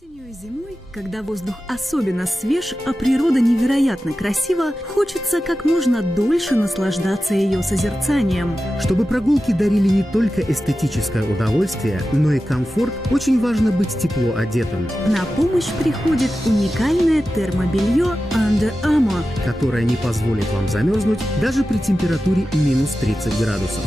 Осенью и зимой, когда воздух особенно свеж, а природа невероятно красива, хочется как можно дольше наслаждаться ее созерцанием. Чтобы прогулки дарили не только эстетическое удовольствие, но и комфорт, очень важно быть тепло одетым. На помощь приходит уникальное термобелье Under Armour, которое не позволит вам замерзнуть даже при температуре минус 30 градусов.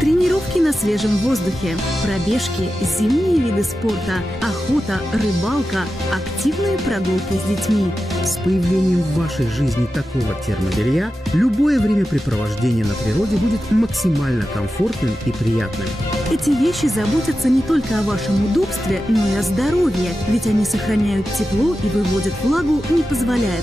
Тренировки на свежем воздухе, пробежки, зимние виды спорта, охота, рыбалка, активные прогулки с детьми. С появлением в вашей жизни такого термобелья любое времяпрепровождение на природе будет максимально комфортным и приятным. Эти вещи заботятся не только о вашем удобстве, но и о здоровье, ведь они сохраняют тепло и выводят влагу, не позволяя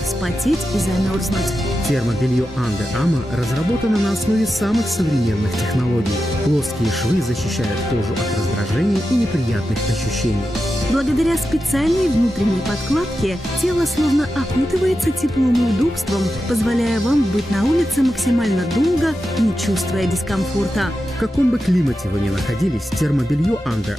вспотеть и замерзнуть. Термобелье Under Armour разработано на основе самых современных технологий. Плоские швы защищают кожу от раздражения и неприятных ощущений. Благодаря специальной внутренней подкладке тело словно окутывается теплом и удобством, позволяя вам быть на улице максимально долго, не чувствуя дискомфорта. В каком бы климате вы ни находились, термобелье Under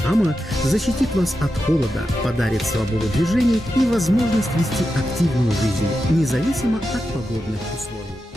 Armour защитит вас от холода, подарит свободу движений и возможность вести активную жизнь, независимо от погодных условий.